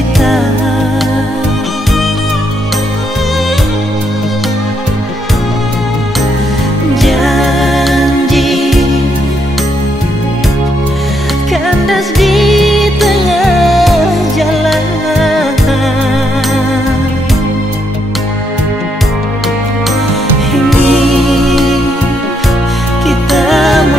kita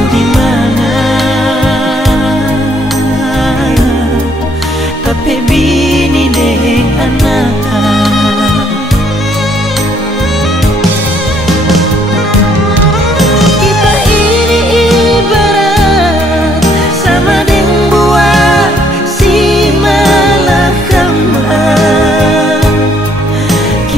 兄弟们。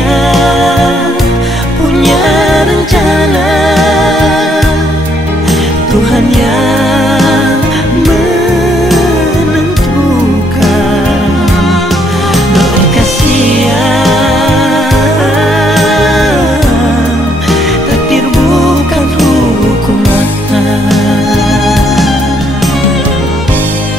yeah.